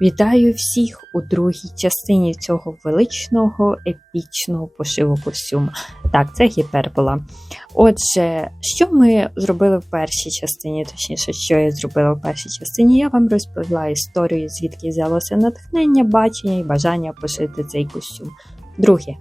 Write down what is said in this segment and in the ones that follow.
Вітаю всіх у другій частині цього величного епічного пошиву костюма. Так, це гіпербола. Отже, що ми зробили в першій частині, точніше, що я зробила в першій частині, я вам розповіла історію, звідки взялося натхнення, бачення і бажання пошити цей костюм. Друге,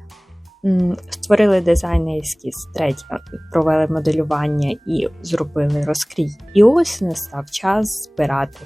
створили дизайн ескіз. Третє, провели моделювання і зробили розкрій. І ось настав час збирати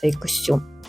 цей костюм.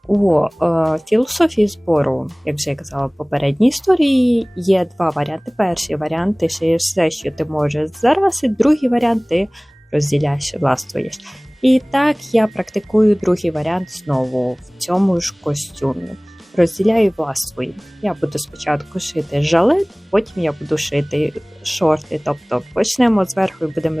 У е, філософії збору, як вже я казала в попередній історії, є два варіанти. Перший варіант ти шиєш все, що ти можеш зараз, і другий варіант ти розділяєш властвуєш. І так я практикую другий варіант знову в цьому ж костюмі. Розділяю властвую. Я буду спочатку шити жалет, потім я буду шити шорти. Тобто почнемо зверху і будемо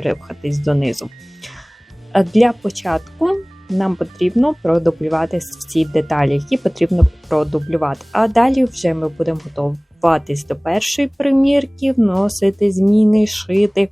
рухатись донизу. Для початку нам потрібно продублювати всі деталі, які потрібно продублювати. А далі вже ми будемо готуватись до першої примірки, вносити зміни, шити,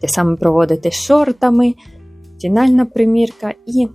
те саме проводити шортами, фінальна примірка і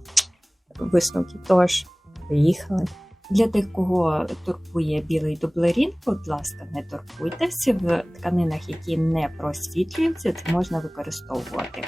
висновки. Тож, поїхали. Для тих, кого турбує білий дублерін, будь ласка, не турбуйтеся. В тканинах, які не просвітлюються, це можна використовувати.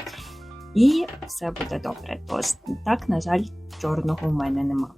І все буде добре. Тож, так, на жаль, чорного в мене нема.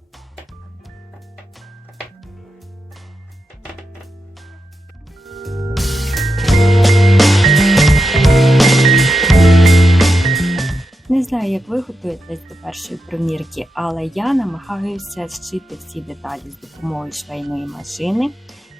Не знаю, як ви готуєтесь до першої примірки, але я намагаюся зшити всі деталі з допомогою швейної машини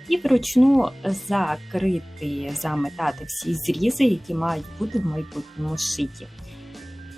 і вручну закрити, заметати всі зрізи, які мають бути в майбутньому шиті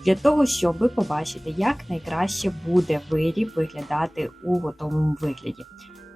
для того, щоб побачити, як найкраще буде виріб виглядати у готовому вигляді.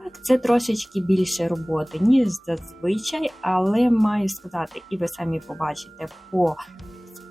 Так, це трошечки більше роботи, ніж зазвичай, але маю сказати, і ви самі побачите по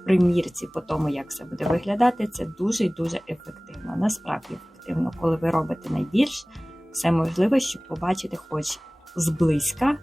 примірці, по тому, як це буде виглядати, це дуже і дуже ефективно. Насправді ефективно, коли ви робите найбільш все можливе, щоб побачити хоч зблизька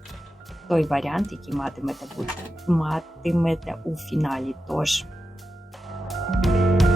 той варіант, який матимете, матимете у фіналі. Тож Як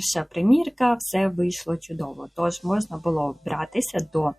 перша примірка, все вийшло чудово. Тож можна було братися до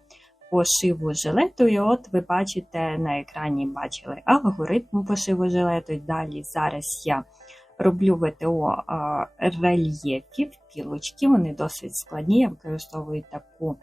пошиву жилету. І от ви бачите на екрані бачили алгоритм пошиву жилету. Далі зараз я роблю ВТО рельєфів, пілочки, вони досить складні. Я використовую таку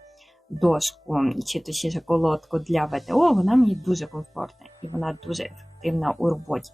дошку, чи точніше колодку для ВТО, вона мені дуже комфортна і вона дуже ефективна у роботі.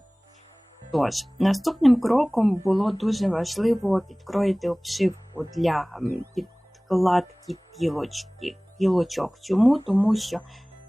Тож, наступним кроком було дуже важливо підкроїти обшивку для підкладки пілочки, пілочок. Чому? Тому що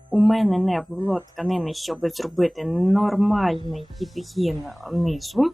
у мене не було тканини, щоб зробити нормальний підгін низу.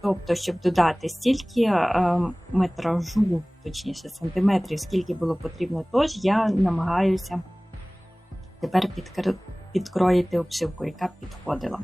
Тобто, щоб додати стільки е, метражу, точніше сантиметрів, скільки було потрібно, тож я намагаюся тепер підкроїти обшивку, яка підходила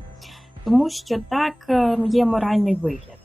тому що так е, є моральний вигляд.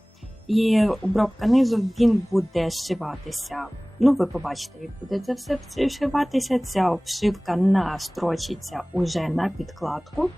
І обробка низу він буде зшиватися. Ну, ви побачите, як буде це все зшиватися. Ця обшивка настрочиться уже на підкладку,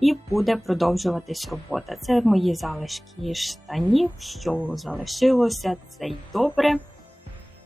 і буде продовжуватись робота. Це мої залишки штанів, що залишилося, це й добре.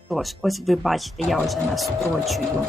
Тож, ось ви бачите, я вже настрочую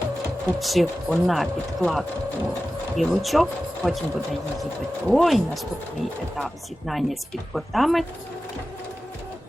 обшивку на підкладку білочок, потім буде її бедро і наступний етап з'єднання з підпортами,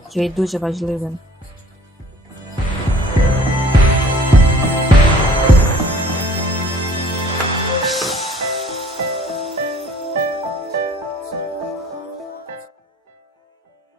що є дуже важливим.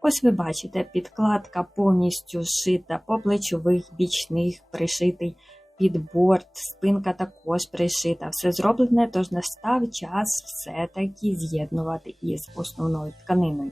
Ось ви бачите, підкладка повністю зшита по плечових, бічних, пришитий під борт, спинка також пришита. Все зроблене, тож настав час все-таки з'єднувати із основною тканиною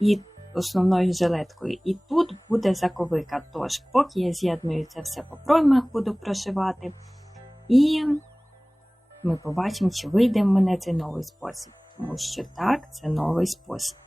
і основною жилеткою. І тут буде заковика. Тож, поки я з'єдную це все по проймах, буду прошивати. І ми побачимо, чи вийде в мене цей новий спосіб. Тому що так, це новий спосіб.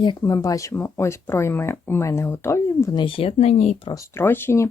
Як ми бачимо, ось пройми у мене готові, вони з'єднані і прострочені.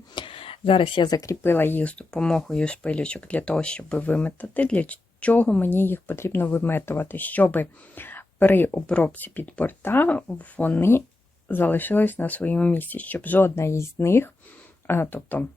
Зараз я закріпила їх з допомогою шпилючок для того, щоб виметати, для чого мені їх потрібно виметувати, щоб при обробці під борта вони залишились на своєму місці, щоб жодна із них, тобто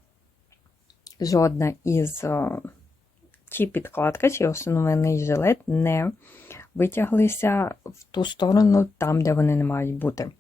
жодна із чи підкладка, чи основний жилет не витяглися в ту сторону, там, де вони не мають бути.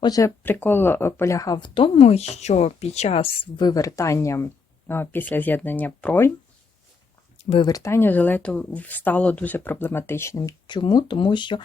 Отже, прикол е, полягав в тому, що під час вивертання е, після з'єднання пройм, вивертання жилету стало дуже проблематичним. Чому? Тому що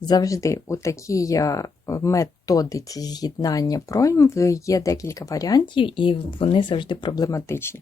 завжди у такій е, методиці з'єднання пройм є декілька варіантів, і вони завжди проблематичні.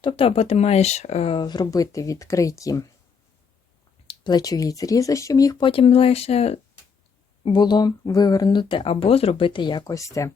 Тобто, або ти маєш зробити відкриті плечові зрізи, щоб їх потім легше було вивернути, або зробити якось це.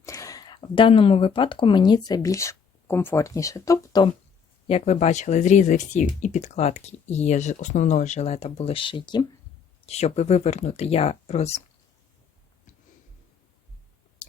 В даному випадку мені це більш комфортніше. Тобто, як ви бачили, зрізи всі і підкладки, і основного жилета були шиті. Щоб вивернути, я роз...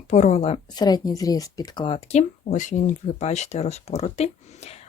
порола середній зріз підкладки. Ось він, ви бачите, розпоротий.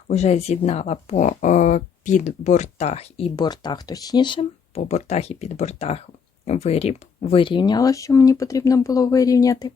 Уже з'єднала по е, під бортах і бортах, точніше, по бортах і під бортах виріб, вирівняла, що мені потрібно було вирівняти.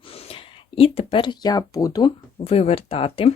І тепер я буду вивертати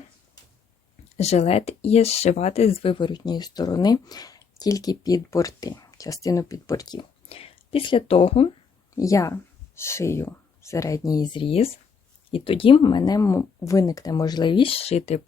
жилет і зшивати з виворотньої сторони тільки під борти, частину під бортів. Після того я шию середній зріз, і тоді в мене виникне можливість шити,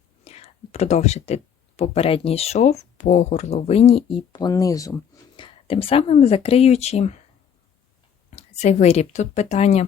продовжити попередній шов по горловині і по низу тим самим закриючи цей виріб. Тут питання,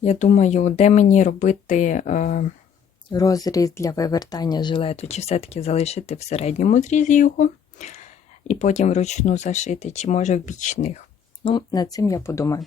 я думаю, де мені робити е, розріз для вивертання жилету, чи все-таки залишити в середньому зрізі його, і потім вручну зашити, чи може в бічних. Ну, над цим я подумаю.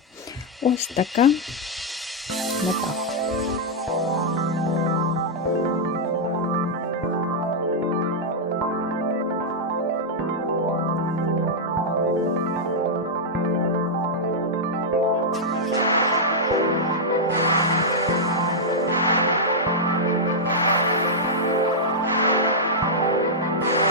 Ось така мета.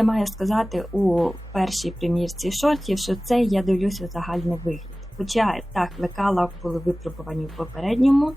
Я маю сказати у першій примірці шортів, що це я дивлюся загальний вигляд. Хоча так, лекала були випробувані в попередньому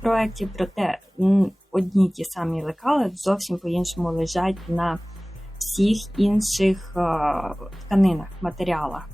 проєкті, проте одні ті самі лекала зовсім по-іншому лежать на всіх інших тканинах, матеріалах.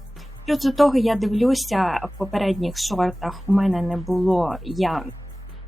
Плюс до того я дивлюся в попередніх шортах у мене не було, я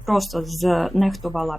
просто знехтувала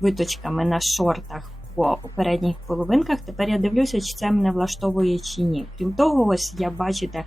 виточками на шортах по передніх половинках. Тепер я дивлюся, чи це мене влаштовує чи ні. Крім того, ось я бачите,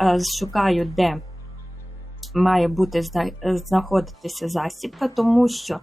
е, шукаю, де має бути знаходитися засібка, тому що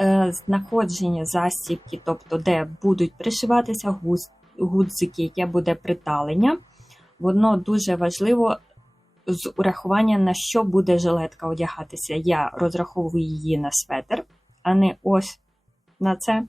е, знаходження засібки, тобто де будуть пришиватися гудзики, яке буде приталення, воно дуже важливо. З урахування на що буде жилетка одягатися. Я розраховую її на светр, а не ось на це.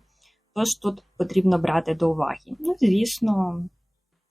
Тож тут потрібно брати до уваги. Ну, звісно,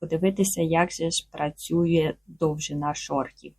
подивитися, як же ж працює довжина шортів.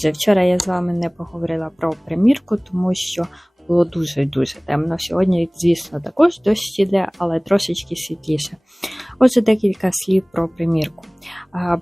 Отже, вчора я з вами не поговорила про примірку, тому що було дуже-дуже темно. Сьогодні, звісно, також дощ іде, але трошечки світліше. Отже, декілька слів про примірку.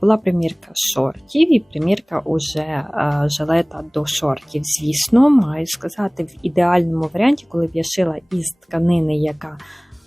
Була примірка шортів і примірка уже жилета до шортів. Звісно, маю сказати, в ідеальному варіанті, коли б я шила із тканини, яка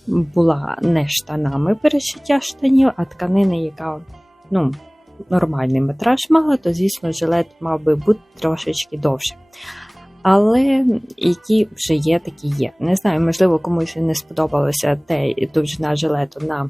була не штанами перешиття штанів, а тканини, яка, ну, нормальний метраж мала, то, звісно, жилет мав би бути трошечки довше. Але які вже є, такі є. Не знаю, можливо, комусь не сподобалося те довжина жилету на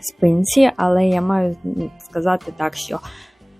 спинці, але я маю сказати так, що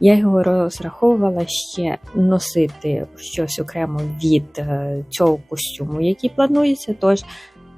я його розраховувала ще носити щось окремо від е, цього костюму, який планується. Тож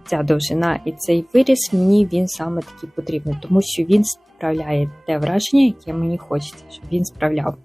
ця довжина і цей виріс мені він саме такий потрібний, тому що він справляє те враження, яке мені хочеться, щоб він справляв.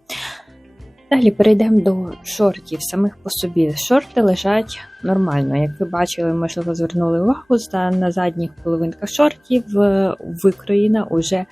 Далі перейдемо до шортів самих по собі. Шорти лежать нормально. Як ви бачили, можливо, звернули увагу, на задніх половинках шортів е, викроєна уже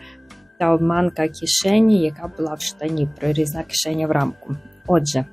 та обманка кишені, яка була в штані, прорізна кишеня в рамку. Отже,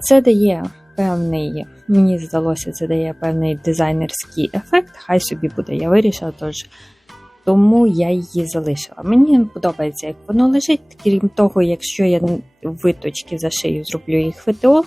це дає певний, мені здалося, це дає певний дизайнерський ефект. Хай собі буде, я вирішила, тож тому я її залишила. Мені подобається, як воно лежить. Крім того, якщо я виточки за шию зроблю їх ВТО,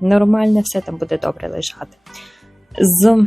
нормально все там буде добре лежати. З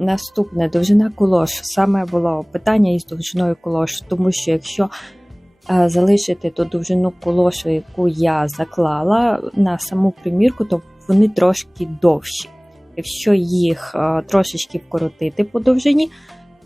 Наступне довжина колош. Саме було питання із довжиною колош, тому що якщо е, залишити ту довжину колошу, яку я заклала на саму примірку, то вони трошки довші. Якщо їх е, трошечки вкоротити по довжині,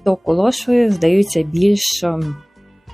то колоші здаються більш ем,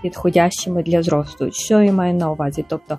підходящими для зросту. Що я маю на увазі? Тобто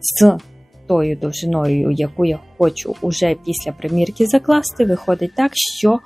з тою довжиною, яку я хочу уже після примірки закласти, виходить так, що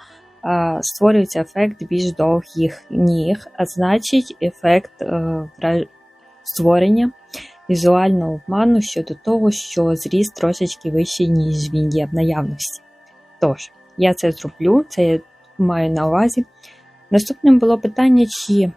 а, створюється ефект більш довгих ніг, а значить, ефект е, створення візуального обману щодо того, що зріст трошечки вищий, ніж він є в наявності. Тож, я це зроблю, це я маю на увазі. Наступним було питання, чи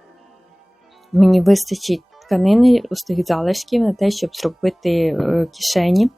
мені вистачить тканини у тих залишків на те, щоб зробити е, кишені,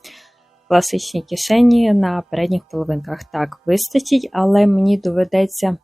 класичні кишені на передніх половинках. Так, вистачить, але мені доведеться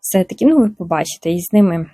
все-таки, ну, ви побачите, із ними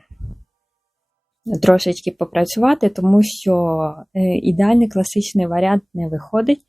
трошечки попрацювати, тому що е, ідеальний класичний варіант не виходить,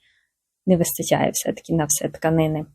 не вистачає все-таки на все тканини.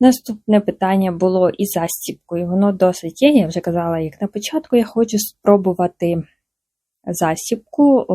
Наступне питання було із застіпкою. Воно досить є. Я вже казала, як на початку, я хочу спробувати засібку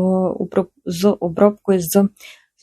з обробкою з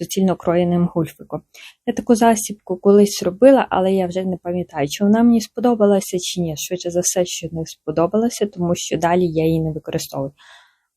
суцільно кроєним гульфиком. Я таку засібку колись робила, але я вже не пам'ятаю, чи вона мені сподобалася чи ні. Швидше за все, що не сподобалася, тому що далі я її не використовую.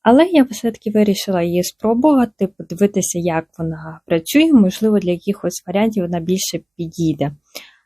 Але я все-таки вирішила її спробувати, подивитися, як вона працює. Можливо, для якихось варіантів вона більше підійде.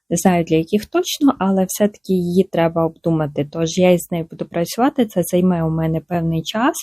Не знаю для яких точно, але все-таки її треба обдумати. Тож я із нею буду працювати, це займе у мене певний час,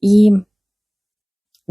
і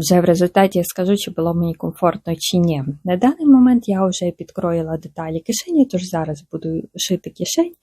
вже в результаті я скажу, чи було мені комфортно чи ні. На даний момент я вже підкроїла деталі кишені, тож зараз буду шити кишень,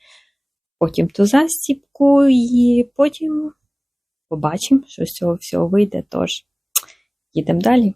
потім ту застіпку, і потім побачимо, що з цього всього вийде. Тож їдемо далі.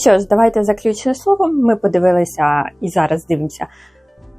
Що ж, давайте заключне слово. Ми подивилися і зараз дивимося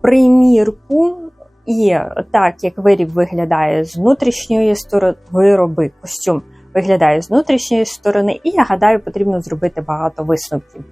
примірку і так як виріб виглядає з внутрішньої сторони, вироби костюм виглядає з внутрішньої сторони, і я гадаю, потрібно зробити багато висновків.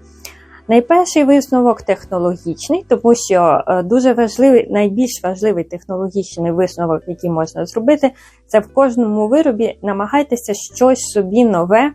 Найперший висновок технологічний, тому що е, дуже важливий, найбільш важливий технологічний висновок, який можна зробити, це в кожному виробі намагайтеся щось собі нове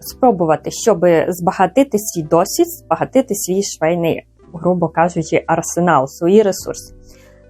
спробувати, щоб збагатити свій досвід, збагатити свій швейний, грубо кажучи, арсенал, свої ресурси.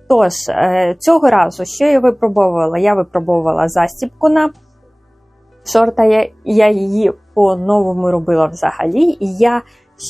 Тож, е, цього разу, що я випробовувала? Я випробовувала застібку на шорта, я, я її по-новому робила взагалі, і я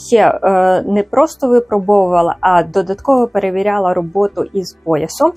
ще е, не просто випробовувала, а додатково перевіряла роботу із поясом.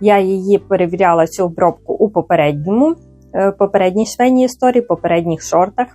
Я її перевіряла цю обробку у попередньому, е, попередній швейній історії, попередніх шортах.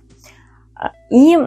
І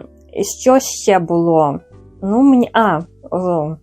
що ще було? Ну, мені, а, о,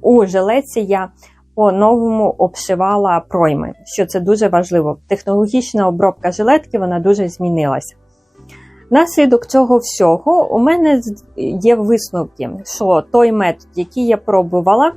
У жилеці я по-новому обшивала пройми, що це дуже важливо. Технологічна обробка жилетки вона дуже змінилася. Наслідок цього всього у мене є висновки, що той метод, який я пробувала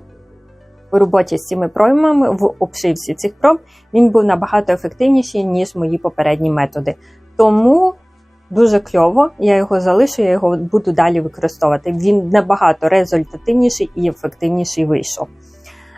у роботі з цими проймами в обшивці цих проб, він був набагато ефективніший, ніж мої попередні методи. Тому дуже кльово, я його залишу, я його буду далі використовувати. Він набагато результативніший і ефективніший вийшов.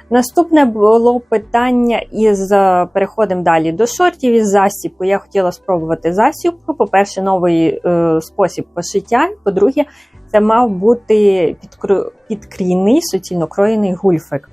Наступне було питання із е, переходом далі до шортів із засібку. Я хотіла спробувати засібку. По-перше, новий е, спосіб пошиття. По-друге, це мав бути підкро... підкрійний суцільно кроєний гульфик.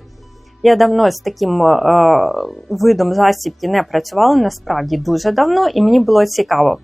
Я давно з таким е, видом засібки не працювала, насправді дуже давно, і мені було цікаво.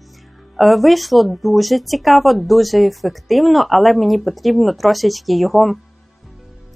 Е, вийшло дуже цікаво, дуже ефективно, але мені потрібно трошечки його,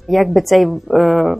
якби цей. Е,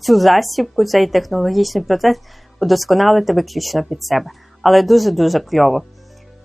цю засібку, цей технологічний процес удосконалити виключно під себе. Але дуже-дуже кльово.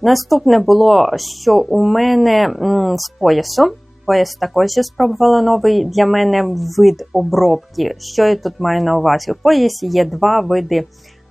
Наступне було, що у мене м, з поясом. Пояс також я спробувала новий для мене вид обробки. Що я тут маю на увазі? У поясі є два види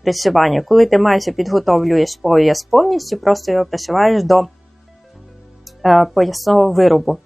пришивання. Коли ти майже підготовлюєш пояс повністю, просто його пришиваєш до е, поясного виробу.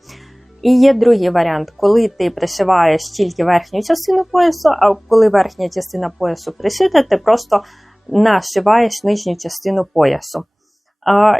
І є другий варіант, коли ти пришиваєш тільки верхню частину поясу, а коли верхня частина поясу пришита, ти просто нашиваєш нижню частину поясу.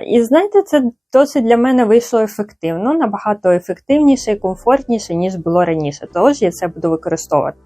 І знаєте, це досить для мене вийшло ефективно, набагато ефективніше і комфортніше, ніж було раніше. Тож я це буду використовувати.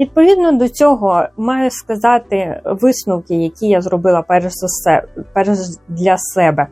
Відповідно до цього, маю сказати висновки, які я зробила перш за все, перш для себе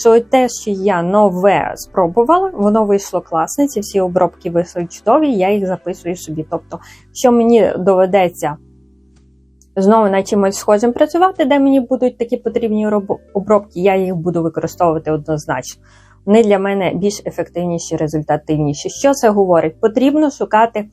що те, що я нове спробувала, воно вийшло класне. Ці всі обробки вийшли чудові, я їх записую собі. Тобто, що мені доведеться знову на чимось схожим працювати, де мені будуть такі потрібні обробки, я їх буду використовувати однозначно. Вони для мене більш ефективніші, результативніші. Що це говорить? Потрібно шукати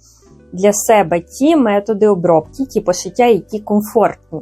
для себе ті методи обробки, ті пошиття, які комфортні.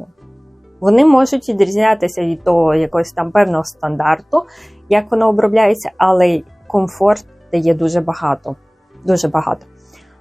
Вони можуть відрізнятися від того якогось там певного стандарту, як воно обробляється, але комфорт дає дуже багато. Дуже багато.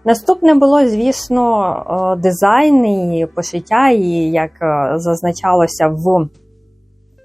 Наступне було, звісно, дизайн і пошиття, і як е, зазначалося в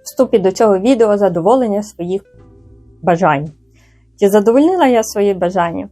вступі до цього відео, задоволення своїх бажань. Чи задовольнила я свої бажання?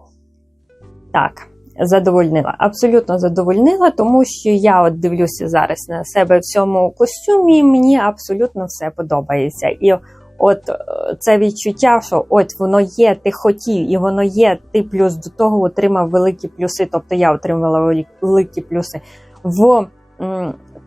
Так задовольнила. Абсолютно задовольнила, тому що я от дивлюся зараз на себе в цьому костюмі, і мені абсолютно все подобається. І от е, це відчуття, що от воно є, ти хотів, і воно є, ти плюс до того отримав великі плюси. Тобто я отримала великі плюси в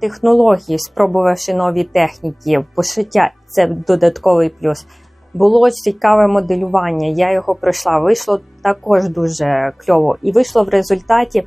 технології, спробувавши нові техніки, пошиття це додатковий плюс. Було цікаве моделювання, я його пройшла. Вийшло також дуже кльово. І вийшло в результаті.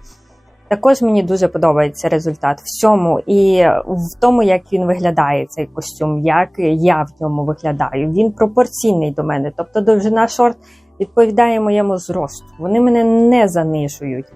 Також мені дуже подобається результат в цьому і в тому, як він виглядає, цей костюм, як я в ньому виглядаю. Він пропорційний до мене. Тобто довжина шорт відповідає моєму зросту. Вони мене не занижують.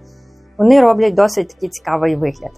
Вони роблять досить такий цікавий вигляд.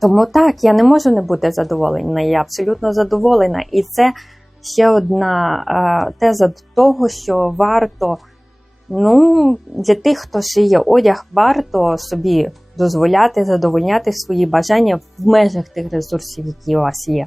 Тому так, я не можу не бути задоволена. Я абсолютно задоволена. І це ще одна е, теза до того, що варто, ну, для тих, хто шиє одяг, варто собі дозволяти задовольняти свої бажання в межах тих ресурсів, які у вас є.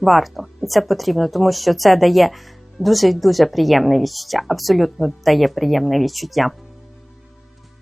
Варто. І це потрібно, тому що це дає дуже-дуже приємне відчуття. Абсолютно дає приємне відчуття.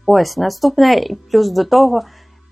Ось наступне, плюс до того,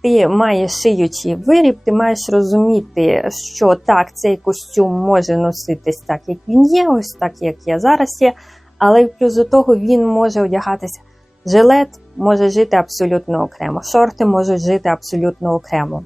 ти маєш шиючий виріб, ти маєш розуміти, що так, цей костюм може носитись так, як він є, ось так, як я зараз є. Але плюс до того він може одягатися. Жилет може жити абсолютно окремо, шорти можуть жити абсолютно окремо.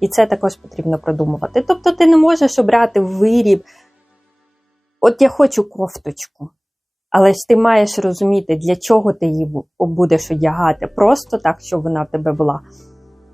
І це також потрібно продумувати. Тобто ти не можеш обрати виріб. От я хочу кофточку. Але ж ти маєш розуміти, для чого ти її будеш одягати, просто так, щоб вона в тебе була.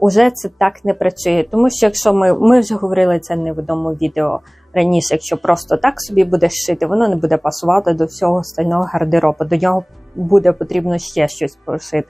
Уже це так не працює. Тому що якщо ми ми вже говорили це не в одному відео раніше, якщо просто так собі будеш шити, воно не буде пасувати до всього остального гардеробу. До нього буде потрібно ще щось пошити.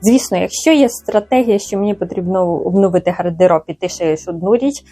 Звісно, якщо є стратегія, що мені потрібно обновити гардероб, і ти шиєш одну річ,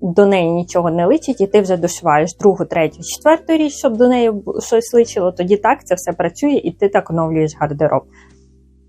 до неї нічого не личить, і ти вже дошиваєш другу, третю, четверту річ, щоб до неї щось личило, тоді так це все працює, і ти так оновлюєш гардероб.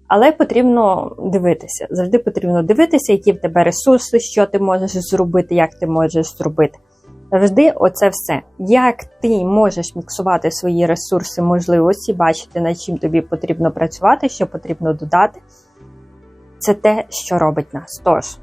Але потрібно дивитися. Завжди потрібно дивитися, які в тебе ресурси, що ти можеш зробити, як ти можеш зробити. Завжди оце все. Як ти можеш міксувати свої ресурси, можливості, бачити, над чим тобі потрібно працювати, що потрібно додати. Це те, що робить нас. Тож,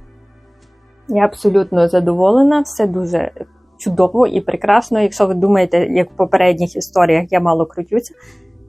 я абсолютно задоволена, все дуже чудово і прекрасно. Якщо ви думаєте, як в попередніх історіях я мало крутюся,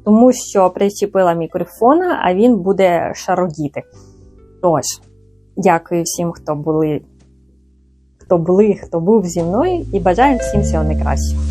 тому що причепила мікрофона, а він буде шародіти. Тож, дякую всім, хто були, хто були, хто був зі мною, і бажаю всім всього найкращого.